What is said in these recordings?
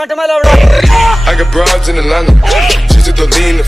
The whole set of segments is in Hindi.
जाट में लवड़ा I got broads in Atlanta. She's a lean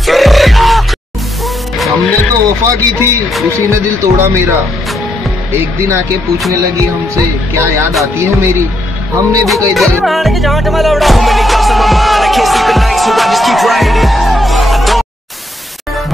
हमने तो वफा की थी उसी ने दिल तोड़ा मेरा। एक दिन आके पूछने लगी हमसे क्या याद आती है मेरी? हमने भी कई दिन बहन की जाट में लवड़ा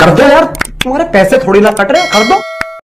कर दो यार तुम्हारे पैसे थोड़ी ना कट रहे कर दो।